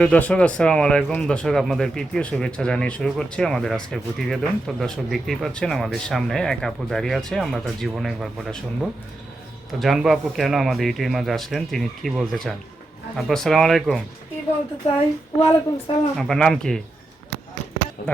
দর্শক আসসালামু আলাইকুম। দর্শক আপনাদের প্রীতীয় শুভেচ্ছা জানিয়ে শুরু করছি আমাদের আজকের প্রতিবেদন। তো দর্শক দেখতেই পাচ্ছেন আমাদের সামনে এক আপু দাঁড়িয়ে আছে। আমরা তার জীবনের গল্পটা শুনব। তো জানব আপু কেন আমাদের ইউটিউবের মাঝে আসলেন? তিনি কি বলতে চান? আপু আসসালামু আলাইকুম। কি বলতে চাই? ওয়ালাইকুম সালাম। আপনার নাম কি?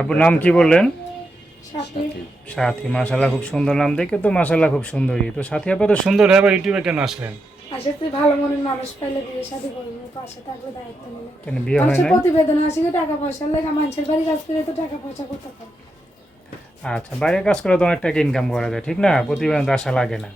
আপুর নাম কি বললেন? সাথী। সাথী। মাসাল্লাহ খুব সুন্দর নাম। দেখে তো মাসাল্লাহ খুব সুন্দরী। তো সাথী আপা তো সুন্দর হয় আবার ইউটিউবে কেন আসলেন? পাশে ভালো মনের মানুষ পাইলে বিয়ে শাদী করব পাশে থাকলে দায়িত্ব নিলে কেন বিয়ে হয় না প্রতিবেদন আসি যে টাকা পয়সা লেখা মানুষের বাড়ি কাজ করে তো টাকা পয়সা করতে পারে। আচ্ছা বাইরে কাজ করে তো অনেক টাকা ইনকাম করা যায় ঠিক না? প্রতিবেদন তো আশা লাগে না।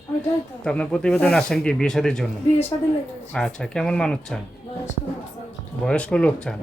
তো। আপনার প্রতিবেদন আসেন কি বিয়ে শাদীর জন্য? লেগে আচ্ছা কেমন মানুষ চান? বয়স্ক লোক চান।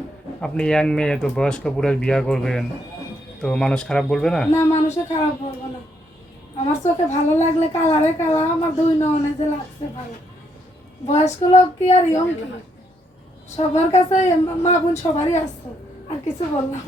আপনি ইয়াং মেয়ে তো বয়স্ক পুরুষ বিয়া করবেন তো মানুষ খারাপ বলবে না? না মানুষে খারাপ বলব না। আমার চোখে ভালো লাগলে কালারে কালা আমার দুই ননে যে লাগছে ভালো। বয়স্ক লোক কি আর ইয়ং কি? সবার কাছে মা বোন সবারই আছে আর কিছু বললাম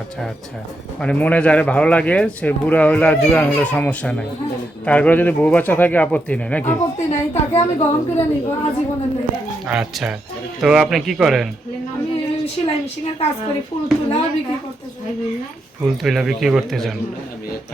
আচ্ছা আচ্ছা। মানে মনে যারে ভালো লাগে সে বুড়া হইলে আর জুয়ান হলে সমস্যা নাই। তারপরে যদি বউ বাচ্চা থাকে আপত্তি নেই নাকি? আপত্তি নাই তাকে আমি গ্রহণ করে নিব আজীবনের আচ্ছা। তো আপনি কি করেন? আমি সেলাই মেশিনের কাজ করি ফুল তোলা বিক্রি করতে চাই ফুল তৈলা বিক্রি করতে যান।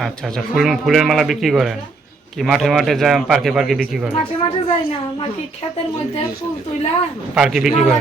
আচ্ছা আচ্ছা। ফুল ফুলের মালা বিক্রি করেন? কি মাঠে মাঠে যান পার্কে পার্কে বিক্রি করেন মাঠে মাঠে যাই না ক্ষেতের মধ্যে ফুল তুলা পার্কে বিক্রি চাই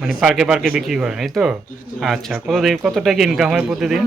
মানে পার্কে পার্কে বিক্রি করেন এই তো? আচ্ছা কতদিন কত টাকা ইনকাম হয় প্রতিদিন?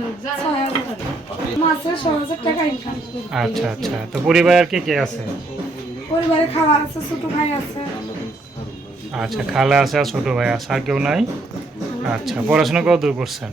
মাসে ছ হাজার টাকা ইনকাম আচ্ছা আচ্ছা তো পরিবার কে কে আছে? পরিবারে খাওয়া আছে ছোট ভাই আছে। আচ্ছা খালা আছে আর ছোট ভাই আছে আর কেউ নাই? আচ্ছা পড়াশোনা কত দূর করছেন?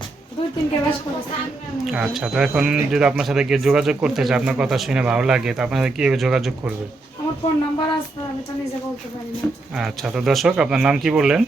আচ্ছা তো এখন যদি আপনার সাথে কেউ যোগাযোগ করতে চায় আপনার কথা শুনে ভালো লাগে তো আপনার সাথে কীভাবে যোগাযোগ করবে? আমার ফোন নাম্বার আছে আমি তো নিজে বলতে পারি না। আচ্ছা তো দর্শক আপনার নাম কি বললেন?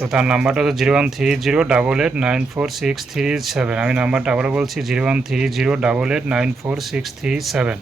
তো তার নাম্বারটা হচ্ছে zero one three zero double eight nine four six three seven. আমি নাম্বারটা আবারও বলছি zero one three zero double eight nine four six three seven.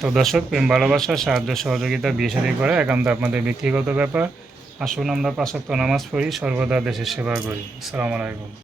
তো দর্শক প্রেম ভালোবাসা সাহায্য সহযোগিতা বিয়ে সাদী করে একান্ত আপনাদের ব্যক্তিগত ব্যাপার। আসুন আমরা পাশক্ত নামাজ পড়ি সর্বদা দেশের সেবা করি। আসসালামু আলাইকুম।